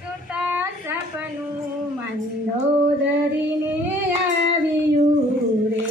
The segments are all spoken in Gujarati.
જોતા સપનું મંદો ધરીને આવ્યું રે.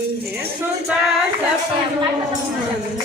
જોતા સપનું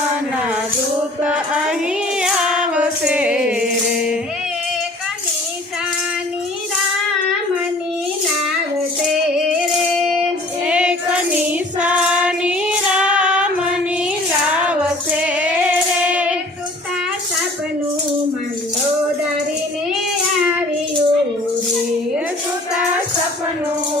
Stop my nose.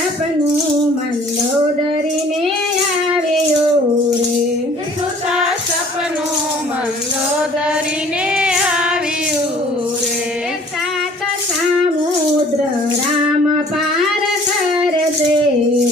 સપનું મંદો દરીને આવ્યો રે. સુતા સપનું મંદો દરીને આવ્યું રે. સાત સામુદ્ર રામ પાર કરશે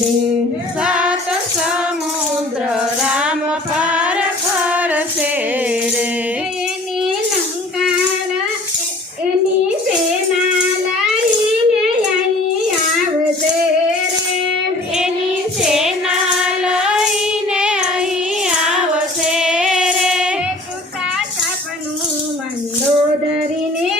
રે.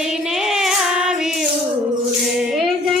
કરીને આવ્યું રે. જય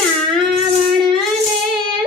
રાવણને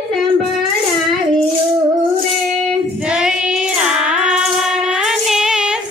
સંભળાવ્યું રે. જય રાવણને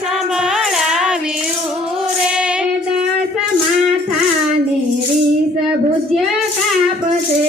સંભળાવ્યું રે. દસ માથાને રીસ ભુજ્ય કાપશે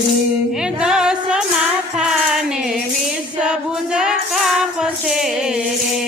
રે. દસ માથાને વિષ ભુજ કાપશે રે.